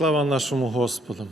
Слава нашому Господу.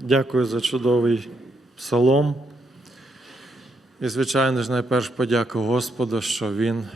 Дякую за чудовий псалом. І, звичайно ж, найперш подяку Господу, що Він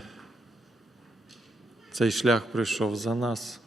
цей шлях пройшов за нас.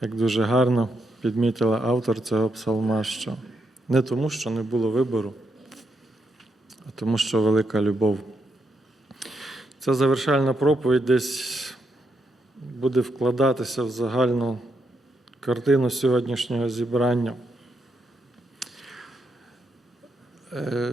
Як дуже гарно підмітила автор цього псалма, що не тому, що не було вибору, а тому, що велика любов. Ця завершальна проповідь десь буде вкладатися в загальну картину сьогоднішнього зібрання. Е,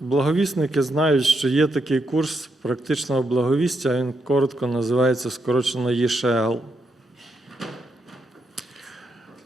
Благовісники знають, що є такий курс практичного благовістя, він коротко називається скорочено ЄШЛ,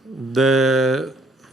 де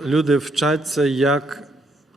люди вчаться, як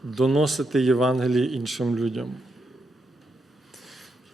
доносити Євангеліє іншим людям.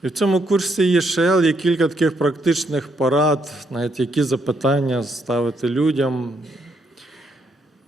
І в цьому курсі ЄШЛ є кілька таких практичних порад, навіть які запитання ставити людям,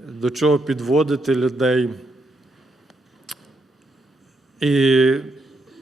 до чого підводити людей. І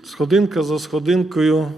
сходинка за сходинкою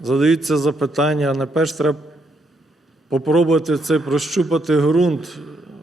задаються запитання, найперш треба попробувати це прощупати ґрунт,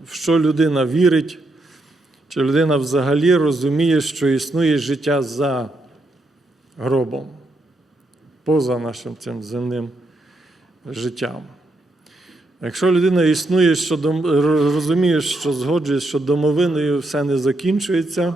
в що людина вірить, чи людина взагалі розуміє, що існує життя за гробом, поза нашим цим земним життям. Якщо людина існує, що дом... розуміє, що згоджується, що домовиною все не закінчується,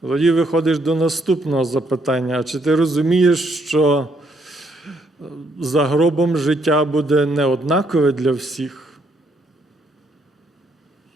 тоді виходиш до наступного запитання: а чи ти розумієш, що за гробом життя буде не однакове для всіх?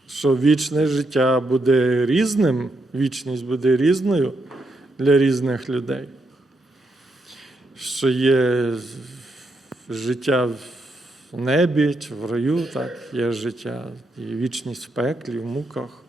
Що вічне життя буде різним, вічність буде різною для різних людей? Що є життя в небі чи в раю, так, є життя і вічність в пеклі, в муках.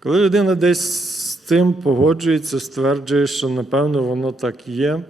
Коли людина десь з цим погоджується, стверджує, що напевно воно так є,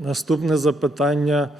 наступне запитання: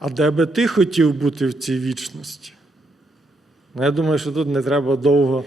а де би ти хотів бути в цій вічності? Ну, Я думаю, що тут не треба довго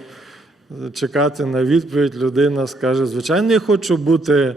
чекати на відповідь. Людина скаже: звичайно, я хочу бути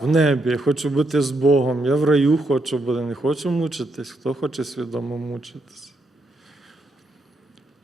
в небі, хочу бути з Богом, я в раю хочу бути, не хочу мучитись, хто хоче свідомо мучитись.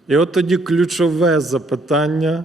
І от тоді ключове запитання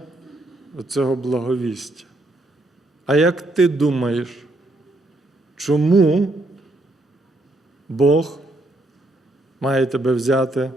цього благовістя. А як ти думаєш, чому Бог має тебе взяти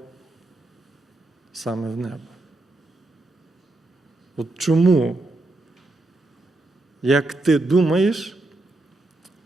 саме в небо? От чому? Як ти думаєш,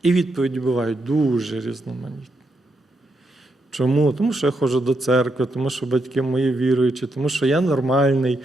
і відповіді бувають дуже різноманітні. Чому? Тому що я ходжу до церкви, тому що батьки мої віруючі, тому що я нормальний,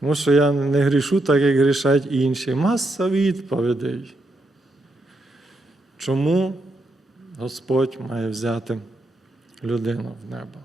тому що я не грішу так, як грішать інші. Маса відповідей. Чому Господь має взяти людину в небо?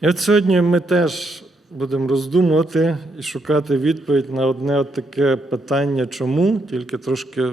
І от сьогодні ми теж будемо роздумувати і шукати відповідь на одне таке питання, чому, тільки трошки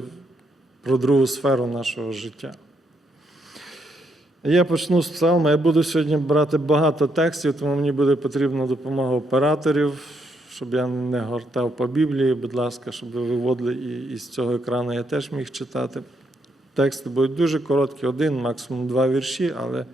про другу сферу нашого життя. Я почну з псалма. Я буду сьогодні брати багато текстів, тому мені буде потрібна допомога операторів, щоб я не гортав по Біблії, будь ласка, щоб ви виводили і з цього екрану я теж міг читати. Тексти будуть дуже короткі, один, максимум два вірші, але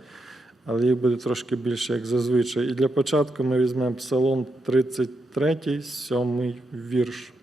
але їх буде трошки більше, як зазвичай. І для початку ми візьмемо Псалом 33, 7 вірш.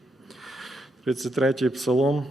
33 псалом,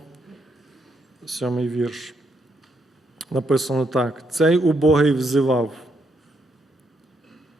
7 вірш. Написано так: цей убогий взивав,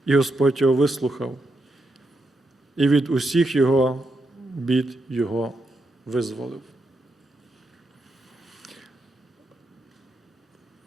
і Господь його вислухав, і від усіх його бід його визволив.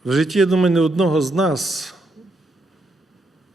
В житті, я думаю, не одного з нас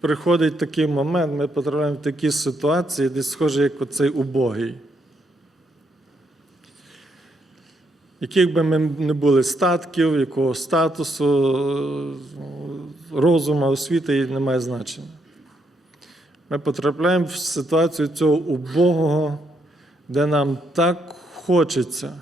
приходить такий момент, ми потрапляємо в такі ситуації, десь схоже, як оцей убогий. Яких би ми не були статків, якого статусу, розуму, освіти не має значення. Ми потрапляємо в ситуацію цього убогого, де нам так хочеться,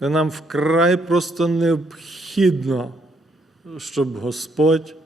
де нам вкрай просто необхідно, щоб Господь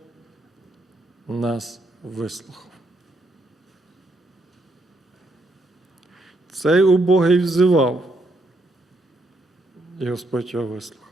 нас вислухав. Цей убогий взивав, і Господь його вислухав.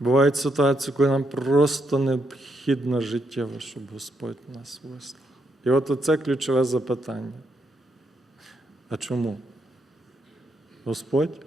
Бувають ситуації, коли нам просто необхідно життєво, щоб Господь нас вислухав. І от оце ключове запитання. А чому? Господь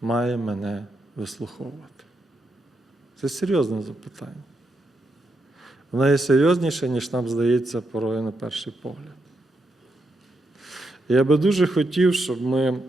має мене вислуховувати. Це серйозне запитання. Воно є серйозніше, ніж нам здається порою на перший погляд. Я би дуже хотів, щоб ми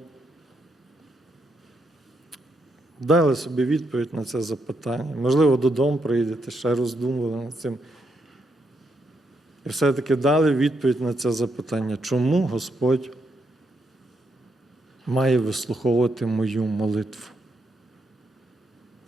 дали собі відповідь на це запитання. Можливо, додому прийдете, ще роздумували над цим. І все-таки дали відповідь на це запитання, чому Господь має вислуховувати мою молитву?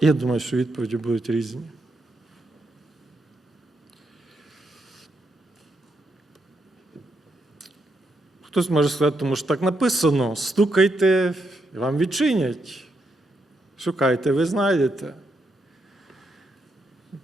Я думаю, що відповіді будуть різні. Хтось може сказати, тому що так написано: стукайте, і вам відчинять. Шукайте, ви знайдете.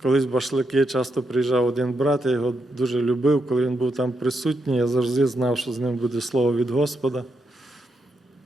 Колись башлики часто приїжджав один брат, я його дуже любив, коли він був там присутній, я завжди знав, що з ним буде слово від Господа.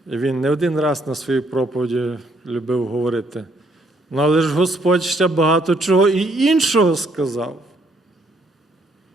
І він не один раз на своїй проповіді любив говорити. Ну, але ж Господь ще багато чого і іншого сказав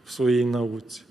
в своїй науці.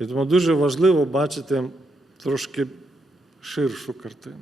І тому дуже важливо бачити трошки ширшу картину.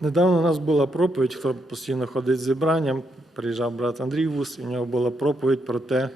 Недавно у нас була проповідь, хто постійно ходить з зібранням, приїжджав брат Андрій Вус, і в нього була проповідь про те,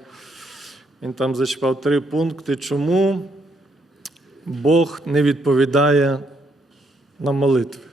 він там зачіпав три пункти, чому Бог не відповідає на молитви.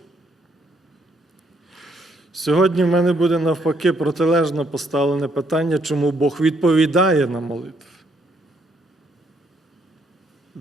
Сьогодні в мене буде навпаки протилежно поставлене питання, чому Бог відповідає на молитви.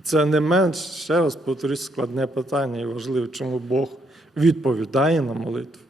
Це не менш, ще раз повторюсь, складне питання і важливе, чому Бог відповідає на молитву.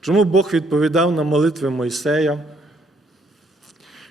Чому Бог відповідав на молитви Мойсея?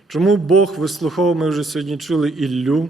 Чому Бог вислуховував, ми вже сьогодні чули Іллю?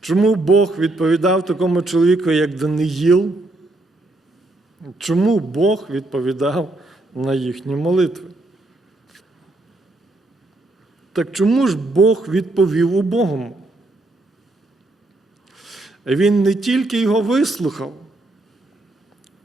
Чому Бог відповідав такому чоловіку, як Даниїл? Чому Бог відповідав на їхні молитви? Так чому ж Бог відповів убогому? Він не тільки його вислухав.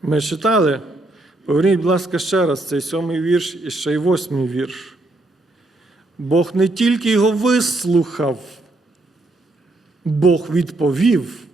Ми читали, поверніть, будь ласка, ще раз цей сьомий вірш і ще й восьмий вірш. Бог не тільки його вислухав, Бог відповів.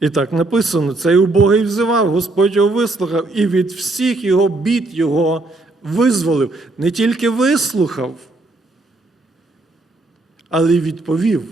І так написано: цей убогий взивав, Господь його вислухав і від всіх його бід його визволив. Не тільки вислухав, але й відповів.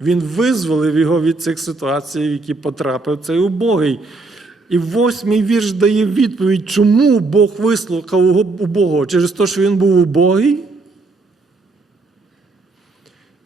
Він визволив його від цих ситуацій, в які потрапив цей убогий. І восьмий вірш дає відповідь, чому Бог вислухав убогого? Через те, що він був убогий?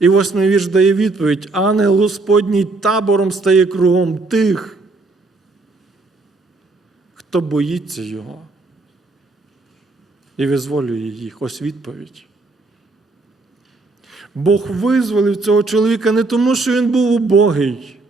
І восьмий вірш дає відповідь: ангел Господній табором стає кругом тих, хто боїться його. І визволює їх. Ось відповідь. Бог визволив цього чоловіка не тому, що він був убогий,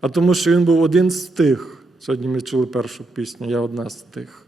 а тому, що він був один з тих. Сьогодні ми чули першу пісню, я одна з тих.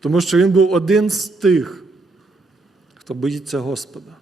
Тому що він був один з тих, хто боїться Господа.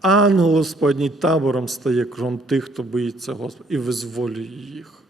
Ангел Господній табором стає кругом тих, хто боїться Господа, і визволює їх.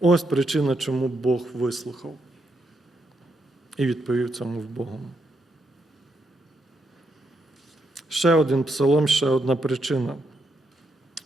Ось причина, чому Бог вислухав і відповів цьому в Богом. Ще один псалом, ще одна причина.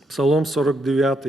Псалом 49,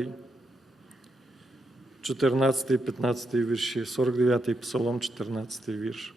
14, 15 вірші, 49 псалом, 14 вірш.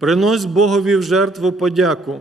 Принось Богові в жертву подяку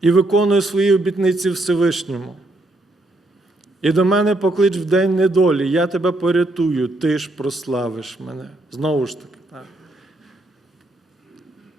і виконую свої обітниці Всевишньому. І до мене поклич в день недолі, я тебе порятую, ти ж прославиш мене. Знову ж таки, так.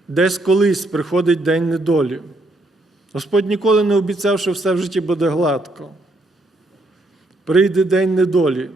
Десь колись приходить день недолі. Господь ніколи не обіцяв, що все в житті буде гладко. Прийде день недолі.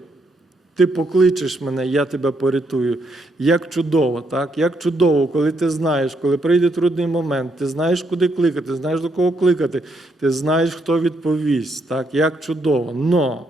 Ти покличеш мене, я тебе порятую. Як чудово, так? Як чудово, коли ти знаєш, коли прийде трудний момент, ти знаєш, куди кликати, знаєш до кого кликати, ти знаєш, хто відповість. Так? Як чудово. Но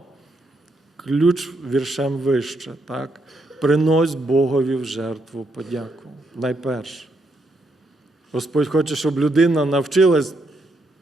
ключ віршем вище. Так? Принось Богові в жертву подяку. Найперше. Господь хоче, щоб людина навчилась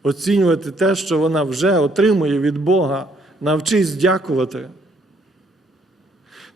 оцінювати те, що вона вже отримує від Бога. Навчись дякувати.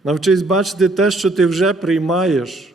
Навчись бачити те, що ти вже приймаєш.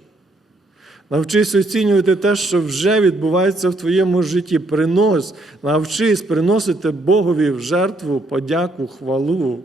Навчись оцінювати те, що вже відбувається в твоєму житті. Принось, навчись приносити Богові в жертву, подяку, хвалу.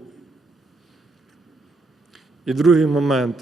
І другий момент.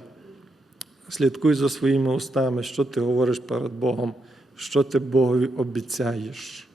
Слідкуй за своїми устами, що ти говориш перед Богом, що ти Богові обіцяєш.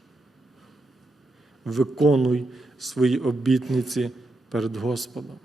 Виконуй свої обітниці перед Господом.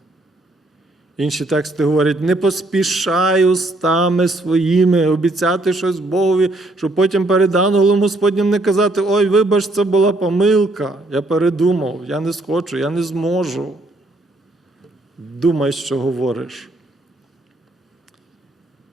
Інші тексти говорять: не поспішай устами своїми обіцяти щось Богові, щоб потім перед ангелом Господнім не казати: Ой, вибач, це була помилка, я передумав, я не схочу, я не зможу. Думай, що говориш.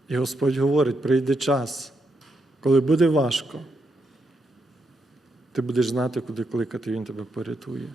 І Господь говорить: прийде час, коли буде важко, ти будеш знати, куди кликати, Він тебе порятує.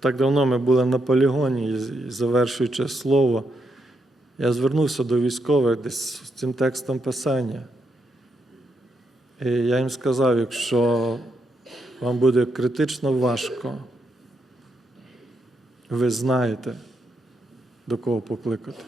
Так давно ми були на полігоні, завершуючи слово, я звернувся до військових десь з цим текстом писання. І я їм сказав, якщо вам буде критично важко, ви знаєте, до кого покликати.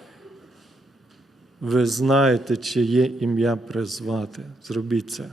Ви знаєте, чи є ім'я призвати. Зробіть це.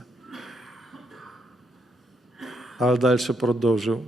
А далі продовжив.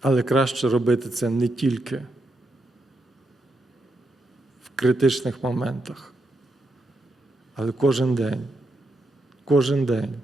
Але краще робити це не тільки в критичних моментах, але кожен день, кожен день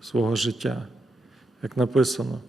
свого життя, як написано,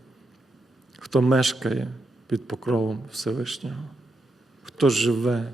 хто мешкає під покровом Всевишнього, хто живе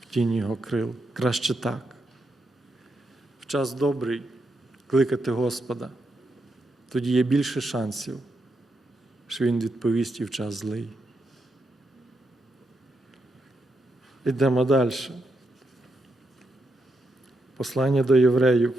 в тіні його крил, краще так. В час добрий кликати Господа, тоді є більше шансів що він відповість і в час злий. Ідемо далі. Послання до євреїв,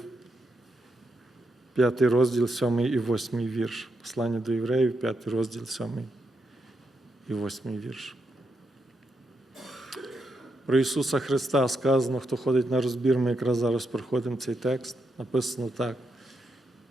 п'ятий розділ, сьомий і восьмий вірш. Послання до євреїв, п'ятий розділ, сьомий і восьмий вірш. Про Ісуса Христа сказано, хто ходить на розбір, ми якраз зараз проходимо цей текст. Написано так.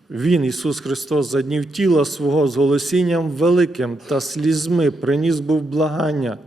Він, Ісус Христос, за днів тіла свого з голосінням великим та слізьми приніс був благання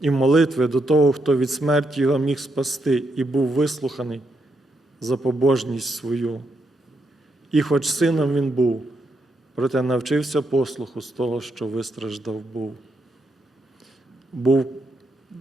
і молитви до того, хто від смерті його міг спасти, і був вислуханий за побожність свою. І хоч сином він був, проте навчився послуху з того, що вистраждав був. Був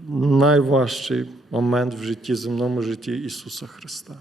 найважчий момент в житті, земному житті Ісуса Христа.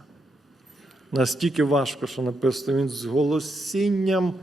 Настільки важко, що написано він з голосінням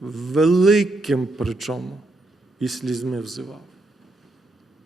великим, причому, і слізьми взивав,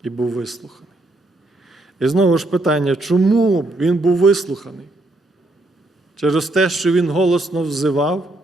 і був вислуханий. І знову ж питання, чому він був вислуханий? Через те, що він голосно взивав,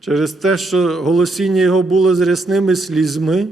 через те, що голосіння його було з рясними слізьми,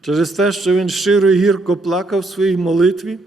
через те, що він щиро і гірко плакав в своїй молитві.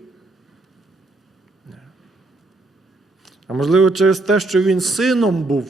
А можливо, через те, що він сином був.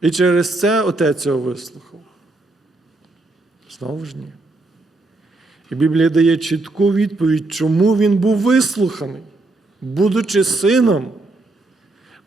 І через це отець його вислухав. Знову ж ні. І Біблія дає чітку відповідь, чому він був вислуханий, будучи сином.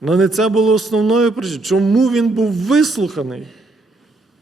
Але не це було основною причиною. Чому він був вислуханий?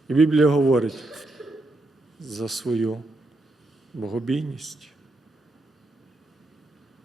І Біблія говорить за свою богобійність.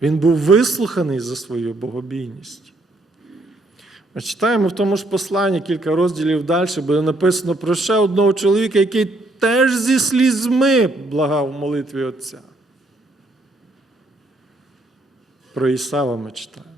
Він був вислуханий за свою богобійність. Ми читаємо в тому ж посланні кілька розділів далі, буде написано про ще одного чоловіка, який теж зі слізьми благав молитві Отця. Про Ісава ми читаємо.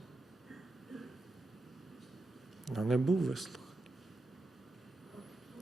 Але не був вислуханий.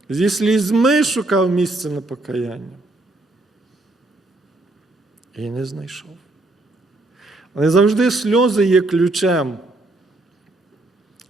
Зі слізьми шукав місце на покаяння. І не знайшов. Але завжди сльози є ключем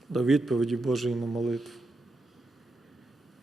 до відповіді Божої на молитву.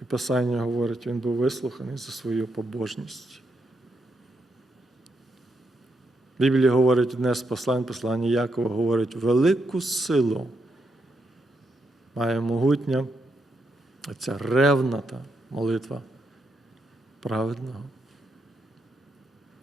І Писання говорить, він був вислуханий за свою побожність. Біблія говорить одне з послань, послання Якова говорить, велику силу має могутня, ця ревната молитва праведного.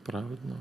Праведного.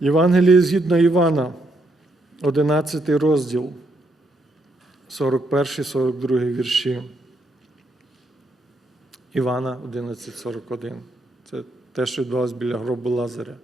Євангеліє згідно Івана, 11 розділ, 41-42 вірші. Івана 11.41. Це те, що відбувалося біля гробу Лазаря.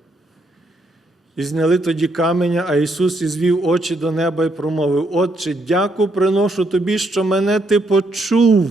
І зняли тоді каменя, а Ісус ізвів очі до неба і промовив: Отче, дяку приношу тобі, що мене ти почув.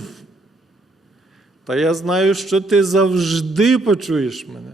Та я знаю, що ти завжди почуєш мене.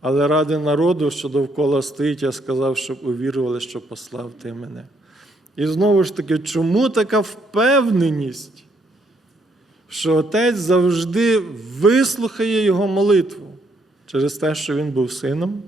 Але ради народу, що довкола стоїть, я сказав, щоб увірували, що послав ти мене. І знову ж таки, чому така впевненість, що Отець завжди вислухає його молитву через те, що він був сином?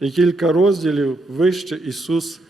І кілька розділів вище Ісус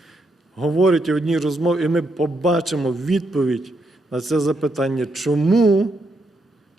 говорить у одній розмові, і ми побачимо відповідь на це запитання, чому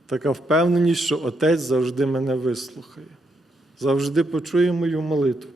така впевненість, що Отець завжди мене вислухає, завжди почує мою молитву.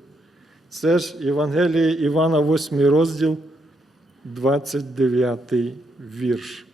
Це ж Євангеліє Івана, 8 розділ, 29 вірш.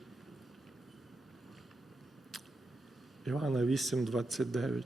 Івана 8, 29.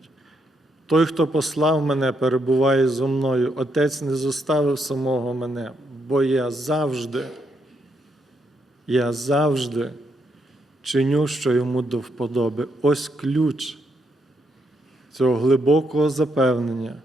Той, хто послав мене, перебуває зо мною. Отець не зоставив самого мене, бо я завжди, я завжди чиню, що йому до вподоби. Ось ключ цього глибокого запевнення,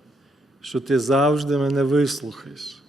що ти завжди мене вислухаєш,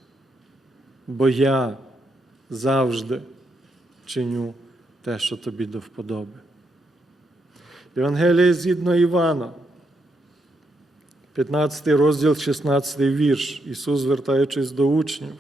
бо я завжди чиню те, що тобі до вподоби. Євангеліє згідно Івана. 15 розділ, 16 вірш. Ісус, звертаючись до учнів,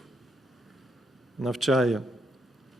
навчає.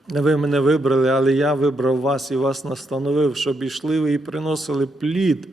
Не ви мене вибрали, але я вибрав вас і вас настановив, щоб ішли ви і приносили плід,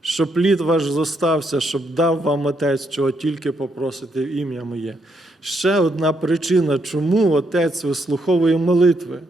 щоб плід ваш зостався, щоб дав вам Отець, чого тільки попросите в ім'я моє. Ще одна причина, чому Отець вислуховує молитви.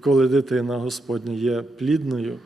Коли дитина Господня є плідною,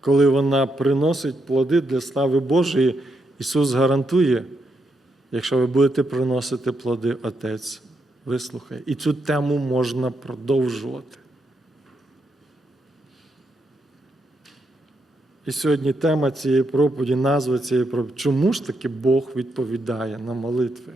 коли вона приносить плоди для слави Божої, Ісус гарантує, якщо ви будете приносити плоди, Отець вислухає. І цю тему можна продовжувати. І сьогодні тема цієї проповіді, назва цієї проповіді, чому ж таки Бог відповідає на молитви?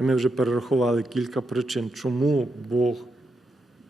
І ми вже перерахували кілька причин, чому Бог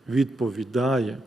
відповідає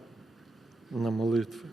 на молитви.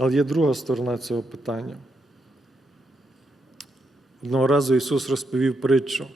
Але є друга сторона цього питання. Одного разу Ісус розповів притчу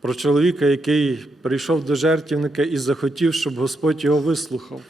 про чоловіка, який прийшов до жертівника і захотів, щоб Господь його вислухав.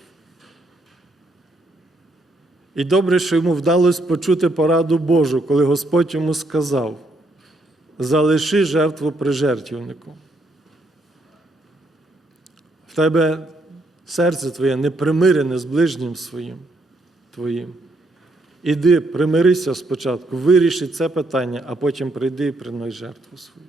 І добре, що йому вдалося почути пораду Божу, коли Господь йому сказав: залиши жертву при жертвівнику. В тебе серце твоє не примирене з ближнім своїм твоїм. Іди, примирися спочатку, виріши це питання, а потім прийди і принось жертву свою.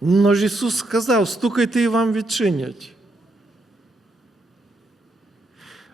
Но ж Ісус сказав, стукайте і вам відчинять.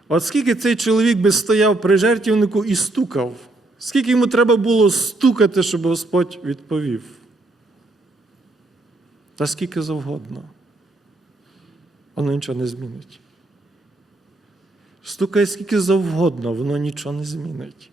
От скільки цей чоловік би стояв при жертвівнику і стукав, скільки йому треба було стукати, щоб Господь відповів? Та скільки завгодно. Воно нічого не змінить. Стукає скільки завгодно, воно нічого не змінить.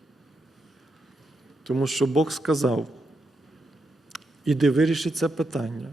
Тому що Бог сказав, іди виріши це питання,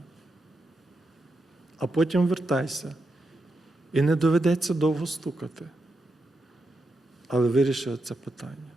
а потім вертайся. І не доведеться довго стукати. Але вирішив це питання.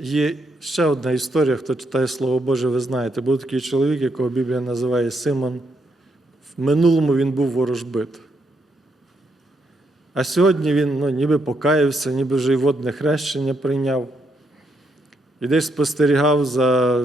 Є ще одна історія, хто читає Слово Боже, ви знаєте. Був такий чоловік, якого Біблія називає Симон. В минулому він був ворожбит. А сьогодні він ну, ніби покаявся, ніби вже й водне хрещення прийняв. І десь спостерігав за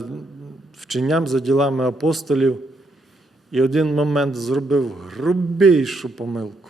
вченням, за ділами апостолів. І один момент зробив грубішу помилку.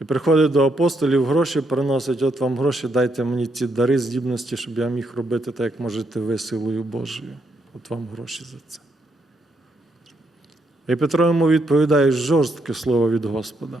І приходить до апостолів, гроші приносить, от вам гроші, дайте мені ці дари здібності, щоб я міг робити так, як можете ви силою Божою. От вам гроші за це. І Петро йому відповідає жорстке слово від Господа.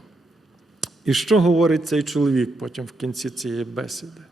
І що говорить цей чоловік потім в кінці цієї бесіди?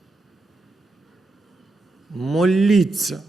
моліться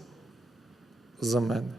за мене.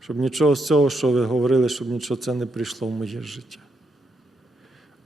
Щоб нічого з цього, що ви говорили, щоб нічого це не прийшло в моє життя.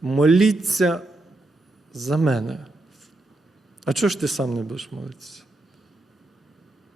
Моліться за мене. А чого ж ти сам не будеш молитися?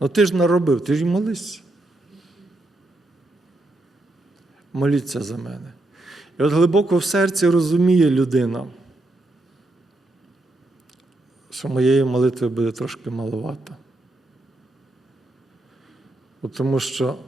Ну ти ж наробив, ти ж молишся. Моліться за мене. І от глибоко в серці розуміє людина, що моєї молитви буде трошки маловато. Тому що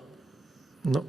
ну,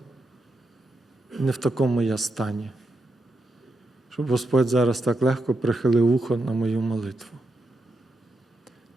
не в такому я стані, щоб Господь зараз так легко прихилив вухо на мою молитву.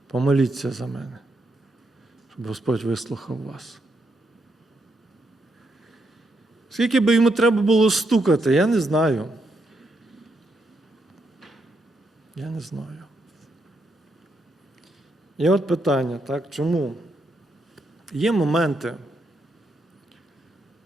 Помоліться за мене, щоб Господь вислухав вас. Скільки би йому треба було стукати, я не знаю. Я не знаю. І от питання, так, чому? Є моменти,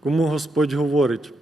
кому Господь говорить,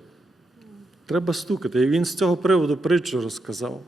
треба стукати. І він з цього приводу притчу розказав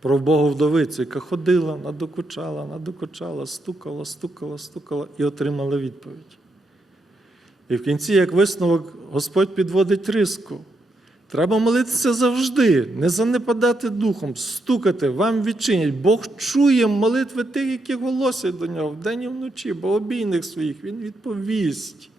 про Богу вдовицю, яка ходила, надокучала, надокучала, стукала, стукала, стукала і отримала відповідь. І в кінці, як висновок, Господь підводить риску. Треба молитися завжди, не занепадати духом, стукати, вам відчинять. Бог чує молитви тих, які голосять до нього вдень і вночі, бо обійних своїх Він відповість.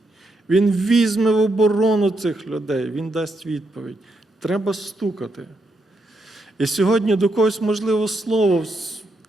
Він візьме в оборону цих людей, Він дасть відповідь. Треба стукати. І сьогодні до когось, можливо, слово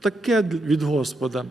таке від Господа.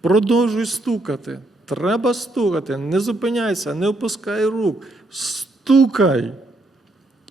Продовжуй стукати. Треба стукати. Не зупиняйся, не опускай рук. Стукай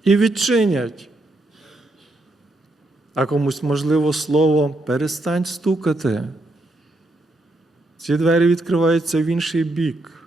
і відчинять. А комусь, можливо, слово перестань стукати. Ці двері відкриваються в інший бік.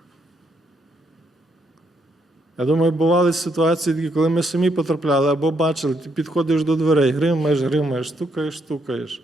Я думаю, бували ситуації, коли ми самі потрапляли або бачили, ти підходиш до дверей, гримаєш, гримаєш, стукаєш, стукаєш.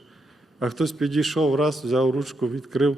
А хтось підійшов раз, взяв ручку, відкрив,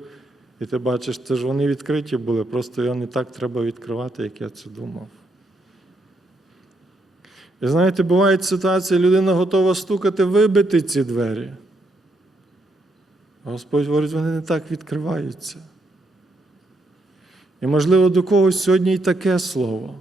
і ти бачиш, це ж вони відкриті були, просто його не так треба відкривати, як я це думав. І знаєте, бувають ситуації, людина готова стукати, вибити ці двері. А Господь говорить, вони не так відкриваються. І, можливо, до когось сьогодні і таке слово.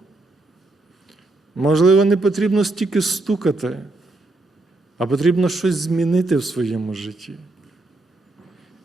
Можливо, не потрібно стільки стукати, а потрібно щось змінити в своєму житті.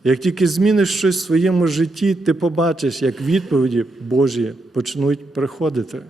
Як тільки зміниш щось в своєму житті, ти побачиш, як відповіді Божі почнуть приходити.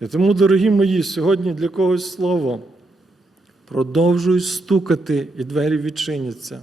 І тому, дорогі мої, сьогодні для когось слово. Продовжуй стукати, і двері відчиняться.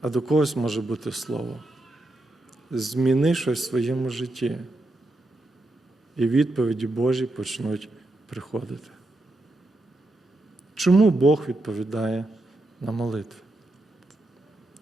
А до когось може бути слово. Зміни щось в своєму житті. І відповіді Божі почнуть приходити. Чому Бог відповідає на молитви?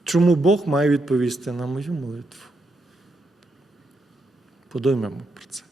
Чому Бог має відповісти на мою молитву? Подумаємо про це.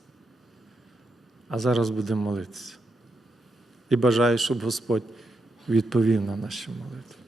А зараз будемо молитися. І бажаю, щоб Господь відповів на наші молитви.